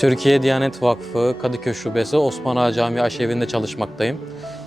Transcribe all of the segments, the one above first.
Türkiye Diyanet Vakfı Kadıköy Şubesi Osman Ağa Camii Aşevi'nde çalışmaktayım.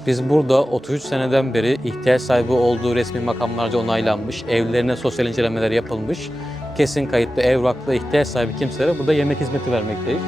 Biz burada 33 seneden beri ihtiyaç sahibi olduğu resmi makamlarca onaylanmış, evlerine sosyal incelemeler yapılmış, kesin kayıtlı, evraklı ihtiyaç sahibi kimselere burada yemek hizmeti vermekteyiz.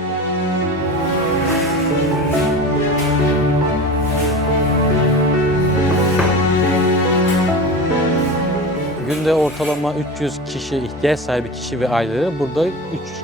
Günde ortalama 300 kişi, ihtiyaç sahibi kişi ve ailelere burada 3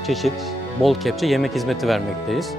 çeşit bol kepçe yemek hizmeti vermekteyiz.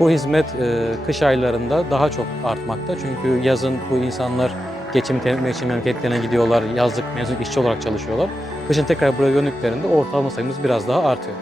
Bu hizmet e, kış aylarında daha çok artmakta. Çünkü yazın bu insanlar geçim temin için memleketlerine gidiyorlar, yazlık mezun işçi olarak çalışıyorlar. Kışın tekrar buraya döndüklerinde ortalama sayımız biraz daha artıyor.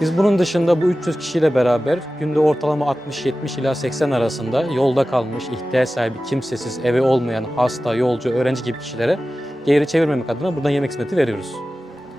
Biz bunun dışında bu 300 kişiyle beraber günde ortalama 60-70 ila 80 arasında yolda kalmış, ihtiyaç sahibi, kimsesiz, evi olmayan, hasta, yolcu, öğrenci gibi kişilere geri çevirmemek adına buradan yemek hizmeti veriyoruz.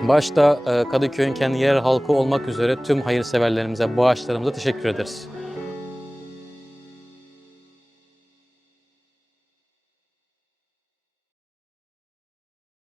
Başta e, Kadıköy'ün kendi yerel halkı olmak üzere tüm hayırseverlerimize, bağışlarımıza teşekkür ederiz.